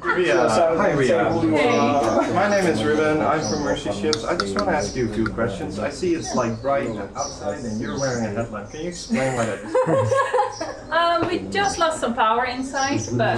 Ria, hi Ria. Hey. My name is Ruben. I'm from Mercy Ships. I just want to ask you a few questions. I see it's like bright outside and you're wearing a headlamp. Can you explain why that is? Um, we just lost some power inside, but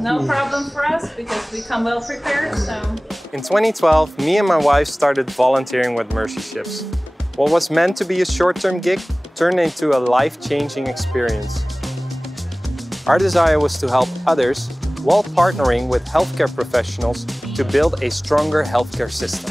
no problem for us because we come well prepared. So In 2012, me and my wife started volunteering with Mercy Ships. What was meant to be a short-term gig turned into a life-changing experience. Our desire was to help others while partnering with healthcare professionals to build a stronger healthcare system.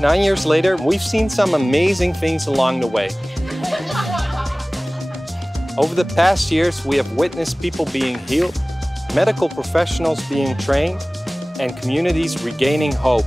Nine years later, we've seen some amazing things along the way. Over the past years, we have witnessed people being healed, medical professionals being trained, and communities regaining hope.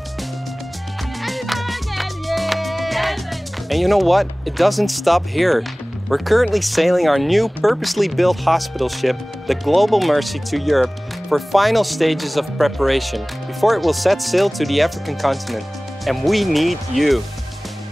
And you know what? It doesn't stop here. We're currently sailing our new purposely built hospital ship, the Global Mercy, to Europe for final stages of preparation before it will set sail to the African continent. And we need you.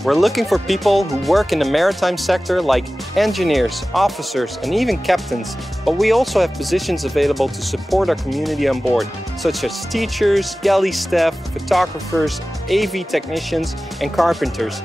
We're looking for people who work in the maritime sector like engineers, officers, and even captains. But we also have positions available to support our community on board, such as teachers, galley staff, photographers, AV technicians, and carpenters.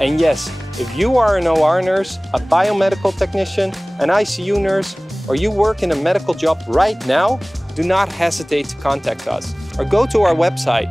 And yes, if you are an OR nurse, a biomedical technician, an ICU nurse, or you work in a medical job right now, do not hesitate to contact us or go to our website.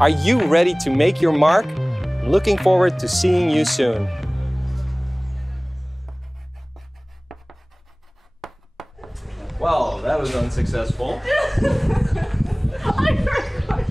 Are you ready to make your mark? Looking forward to seeing you soon. Well, that was unsuccessful. I